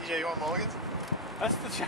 DJ Johan Morgen. Dat is het, ja.